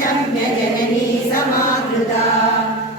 शम्य जननी समादृता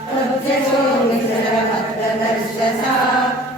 त्वक्षोमि सर्वभक्तदर्शसा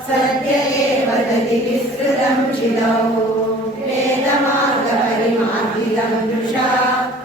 सत्य एव गति विस्तृतं शिलौ वेदमार्गपरिमार्जितं दृशा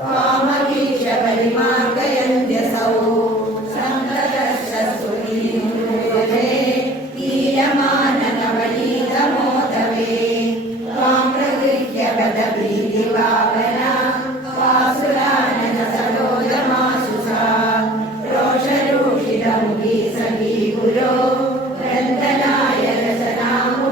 वामकीशपरिमा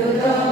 Your love.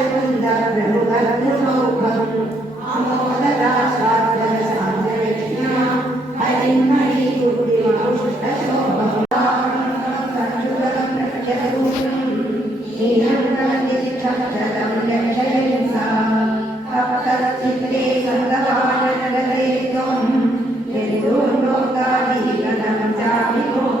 ಕಾಲಿಲ್ಲ ನಮ್ಮ ಜಾವಿ ಹೋಗ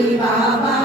Baba.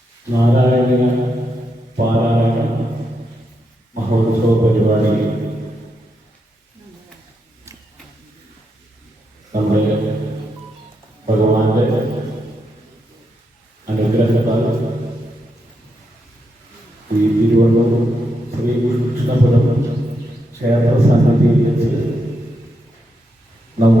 ನಾವು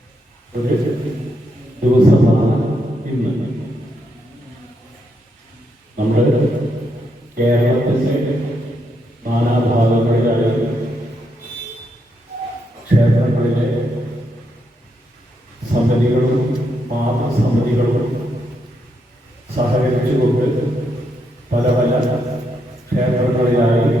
ക്ഷേത്രങ്ങളിലായി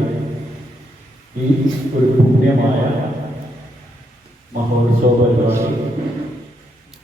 ഈ ഒരു പുണ്യമായ മഹോത്സവ പരിപാടി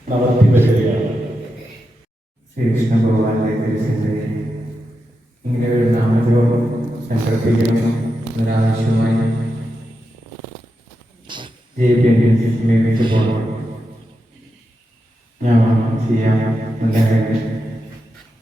നടത്തി വരികയാണ് ശ്രീകൃഷ്ണ ഭഗവാന്റെ തിരുസന്നിധി ഇങ്ങനെ ഒരു നാമജപം സംഘടിപ്പിക്കണം എന്നൊരാവശ്യമായി ജെ പി എൻ സമീപിച്ചു പോകണം ഞാൻ ചെയ്യാം നല്ല കാര്യം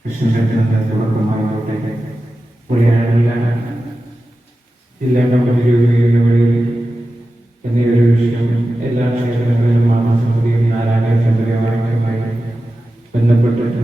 കൃഷ്ണന്റെ തുടക്കമായി പുള്ളിയാണ് ജില്ലാ കമ്മിറ്റി രൂപീകരണ വഴിയിൽ എന്നീയൊരു വിഷയം എല്ലാ ക്ഷേത്രങ്ങളിലും മാനസമിതിയും നാരായണ ചന്ദ്രയുമായി ബന്ധപ്പെട്ടിട്ട്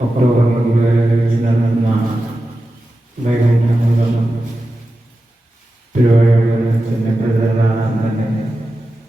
ഒക്ടോബർ ഇരുപതിന് നടന്ന വൈകുന്നേരം പരിപാടികളിൽ ചെന്നപ്പെട്ടതാണ് തന്നെ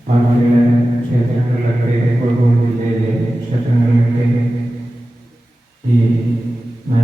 ബാക്കിയുള്ള ക്ഷേത്രങ്ങളിലൊക്കെ കോഴിക്കോട് ജില്ലയിലെ ക്ഷേത്രങ്ങളിലൊക്കെ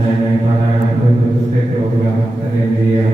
നാരായണ പാരായണം ഒരു ദിവസത്തെ പ്രോഗ്രാം അറേഞ്ച് ചെയ്യുക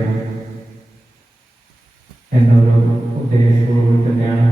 എന്നൊരു ഉദ്ദേശത്തോടു തന്നെയാണ്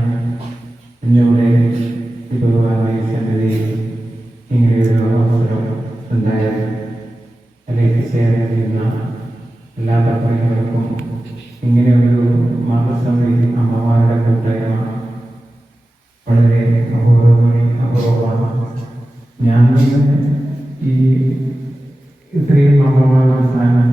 ഇന്നിവിടെ ഭഗവാന്റെ സന്നിധിയിൽ ഇങ്ങനെയൊരു അവസരം ഉണ്ടായത് അതിലേക്ക് ചേർന്നിരുന്ന എല്ലാ ഭക്തജനങ്ങൾക്കും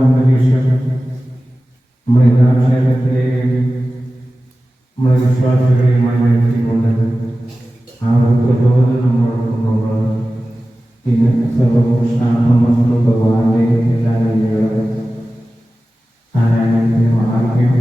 സഭയിലാണ് അന്തരീക്ഷം നമ്മുടെ എല്ലാ ക്ഷേത്രത്തിലെയും നമ്മുടെ വിശ്വാസികളെ മണ്ണെടുത്തിക്കൊണ്ട് ആ ഒരു പ്രചോദനം നമ്മളോട് കൊണ്ടുള്ളത് ഇന്ന് സർവകൃഷ്ണ നമസ്തു ഭഗവാന്റെ എല്ലാ രീതികളും നാരായണത്തിന്റെ മഹാത്മ്യം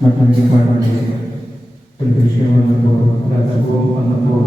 മറ്റൊരു പാടിന്റെ ഒരു വിഷയം വന്നപ്പോൾ ഒരു അസുഖവും വന്നപ്പോൾ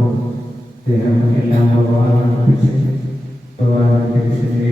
അദ്ദേഹം എല്ലാം ഭഗവാൻ അർപ്പിച്ച് ഭഗവാന്റെ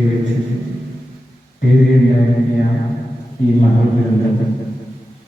വെച്ച് എഴുതിയുണ്ടായിരുന്ന ഈ മഹാഗ്രന്ഥം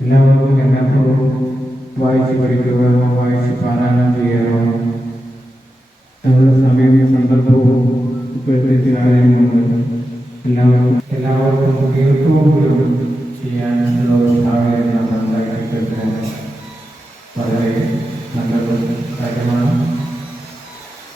എല്ലാവർക്കും എല്ലാപ്പോഴും വായിച്ച് പഠിക്കുകയോ വായിച്ച് പാരായണം ചെയ്യുക. നമ്മുടെ സമയവും സന്ദർഭവും ഇപ്പോഴത്തെ കാര്യങ്ങളുണ്ട് എല്ലാവർക്കും എല്ലാവർക്കും കേൾക്കുമ്പോഴും ചെയ്യാനുള്ള ഒരു സാഹചര്യം നമ്മൾ ഉണ്ടാക്കിയിട്ടുണ്ട് വളരെ നല്ലൊരു കാര്യമാണ്.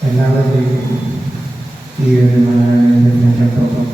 എല്ലാവരുടെയും y de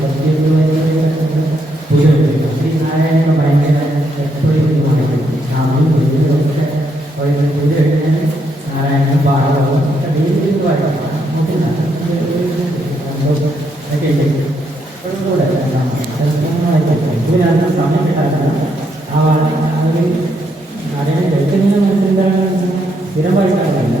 നാരായണ ജയിക്കുന്ന സ്ഥിരമായിട്ടാണ്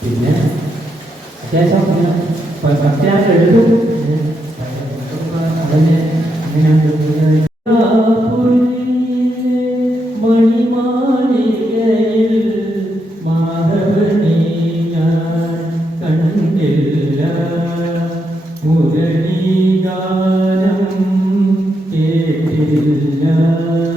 പിന്നെ അത്യാവശ്യം പിന്നെ പ- പ്രത്യേകം എഴുതും അതിന് ഇങ്ങനെ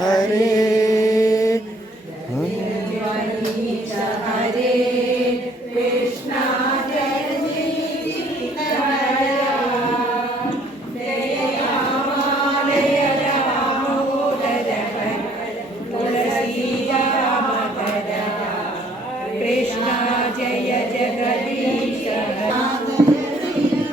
हरे